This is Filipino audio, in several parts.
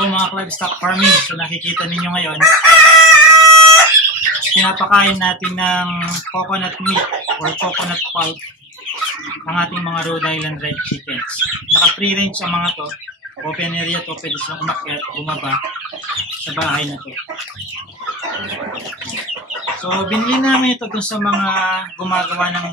So mga livestock farming, so nakikita ninyo ngayon, pinapakain natin ng coconut meat or coconut pulp ang ating mga Rhode Island Red Chickens. Naka-free range ang mga to. Open area to, pwede silang umakyat, bumaba sa bahay na to. So, binili namin ito dun sa mga gumagawa ng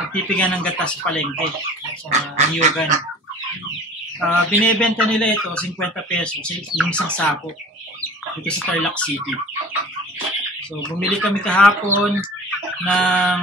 nagpipiga ng gata sa palengke, sa Niyugan. Uh, binebenta nila ito 50 pesos yung isang sako dito sa Tarlac City. So, bumili kami kahapon ng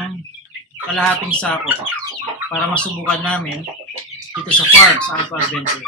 kalahating sako para masubukan namin dito sa farm, sa Alpha Adventure.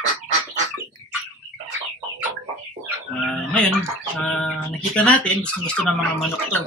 Uh, ngayon, uh, nakita natin, gusto-gusto ng mga manok to.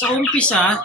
Sa umpisa,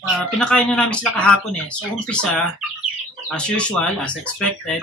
uh, pinakain na namin sila kahapon eh. Sa umpisa, as usual, as expected,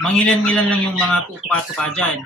mangilan-ngilan lang yung mga tutuka-tuka dyan.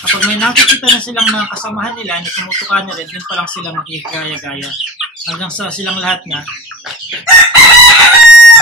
Kapag may nakikita na silang mga kasamahan nila na tumutuka na rin, dun pa lang sila makikigaya-gaya. Hanggang sa silang lahat na,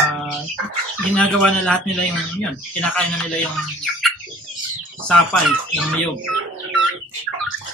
uh, ginagawa na lahat nila yung yun, kinakain na nila yung sapal ng niyog.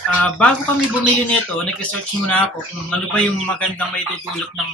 Uh, bago kami bumili nito, nag-research muna ako kung ano ba yung magandang may dudulot ng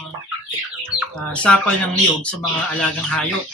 uh, sapal ng niyog sa mga alagang hayop.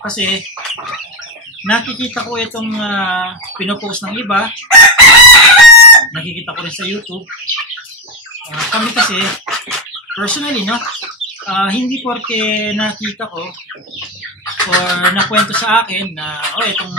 Kasi nakikita ko itong uh, pinopost ng iba, nakikita ko rin sa YouTube. Uh, kami kasi, personally, no, uh, hindi porke nakita ko or nakwento sa akin na oh itong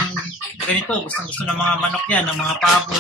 ganito gustong gusto ng mga manok yan ng mga pabo,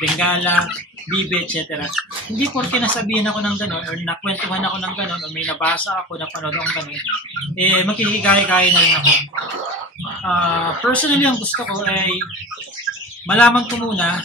bengala, bibe, etc. Hindi porke nasabihin ako ng gano'n or nakwentuhan ako ng gano'n o may nabasa ako, napanood akong gano'n, eh makikigaya-gaya na rin ako. Uh, personally, ang gusto ko ay malaman ko muna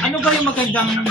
ano ba yung magandang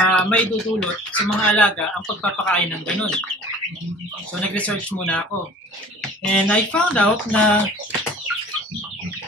uh, may dudulot sa mga alaga ang pagpapakain ng ganun. So, nag-research muna ako. And I found out na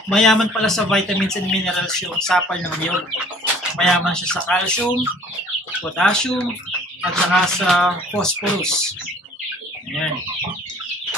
mayaman pala sa vitamins and minerals yung sapal ng niyog. Mayaman siya sa calcium, potassium, at saka sa phosphorus. Ayan.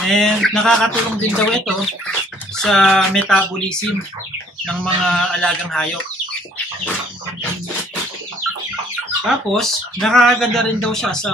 And nakakatulong din daw ito sa metabolism ng mga alagang hayop. Tapos, nakakaganda rin daw siya sa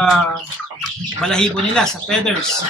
balahibo nila, sa feathers,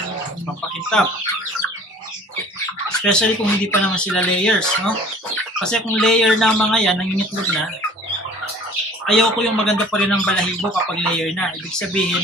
pampakintab. Especially kung hindi pa naman sila layers, no? Kasi kung layer na mga yan, nangingitlog na, ayaw ko yung maganda pa rin ng balahibo kapag layer na. Ibig sabihin,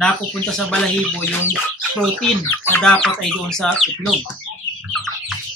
napupunta sa balahibo yung protein na dapat ay doon sa itlog.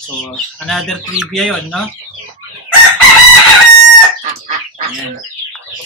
So, another trivia yon no? Ayan.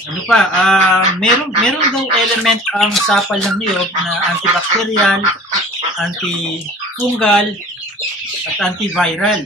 Ano pa, uh, meron, meron daw element ang sapal ng niyog na antibacterial, antifungal, at antiviral.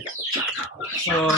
So,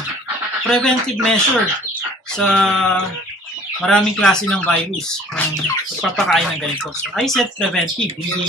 preventive measure sa maraming klase ng virus ang pagpapakain ng ganito. So, I said preventive, hindi,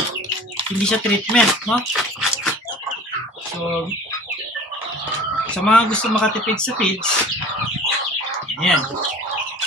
hindi siya treatment, no? So, sa mga gusto makatipid sa feeds, yan,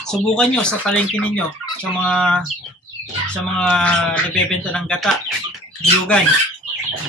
subukan nyo sa palengke ninyo sa mga sa mga nagbebenta ng gata, niyugan.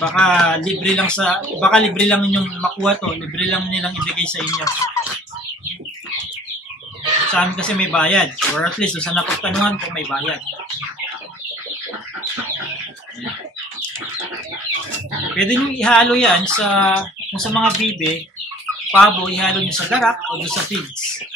Baka libre lang sa baka libre lang ninyong makuha to, libre lang nilang ibigay sa inyo. Sa amin kasi may bayad, or at least sa napagtanuhan ko may bayad. Pwede nyo ihalo yan sa kung sa mga bibe, pabo, ihalo nyo sa garak o sa feeds.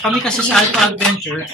Kami kasi sa Alpha Adventure,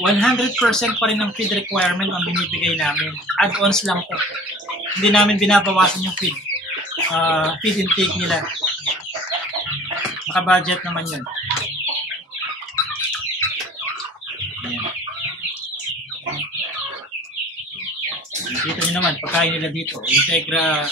100% pa rin ng feed requirement ang binibigay namin. Add-ons lang po. Hindi namin binabawasan yung feed. Uh, feed intake nila. Naka-budget naman yun. Ayan. Dito nyo naman, pagkain nila dito. Integra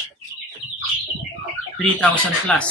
3,000 plus.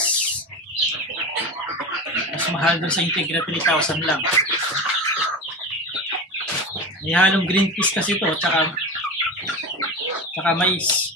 Mas mahal dun sa Integra 3,000 lang. May halong green peas kasi to, tsaka tsaka mais.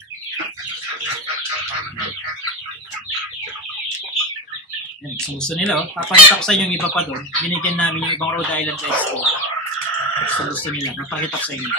Yan, gusto, nila, oh. Papakita ko sa inyo yung iba pa doon. Binigyan namin yung ibang Rhode Island Expo sa gusto nila, napakita ko sa inyo.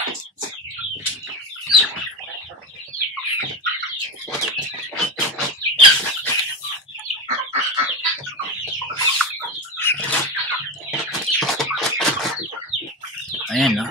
Ayan, no?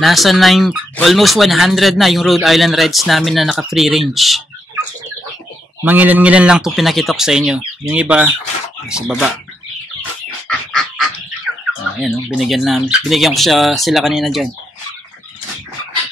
Nasa 9, almost 100 na yung Rhode Island Reds namin na naka-free range. Mangilan-ngilan lang po pinakita ko sa inyo. Yung iba, sa baba. Oh, ayan, no? binigyan namin. Binigyan ko siya sila kanina dyan.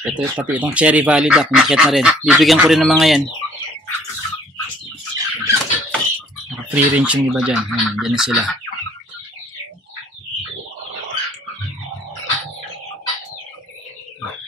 Ito, pati itong Cherry Valley Duck, nakit na rin. Bibigyan ko rin ng mga yan. Naka-free range yung iba dyan. Ayan, dyan na sila.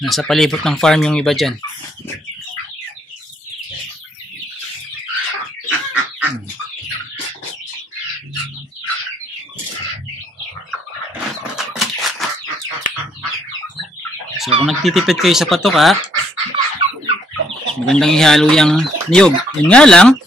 Nasa palibot ng farm yung iba dyan. So kung nagtitipid kayo sa patok ha, magandang ihalo yung niyog. Yun nga lang,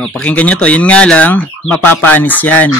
o, pakinggan nyo to, yun nga lang, mapapanis yan.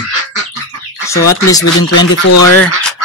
So at least within 24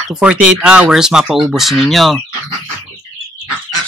to 48 hours, mapaubos ninyo.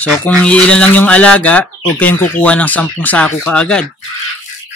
So kung ilan lang yung alaga, huwag kayong kukuha ng 10 sako kaagad.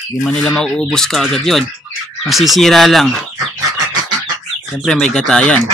Hindi man nila mauubos kaagad yon. Masisira lang. Siyempre may gata yan.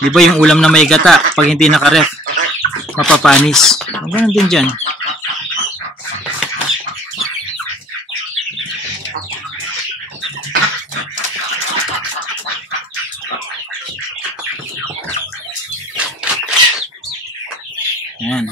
Di ba yung ulam na may gata, pag hindi nakaref, mapapanis. Ganun din dyan. Ayan.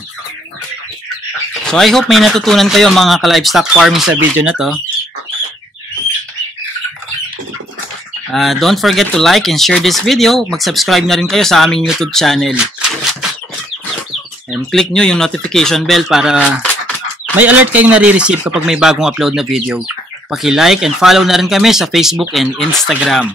So I hope may natutunan kayo mga ka-livestock farming sa video na to. Uh, don't forget to like and share this video. Mag-subscribe na rin kayo sa aming YouTube channel. And click nyo yung notification bell para may alert kayong nare-receive kapag may bagong upload na video. Paki-like and follow na rin kami sa Facebook and Instagram.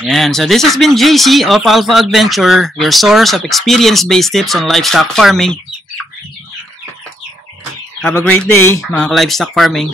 Ayan, so this has been JC of Alpha Adventure, your source of experience-based tips on livestock farming. Have a great day, mga livestock farming.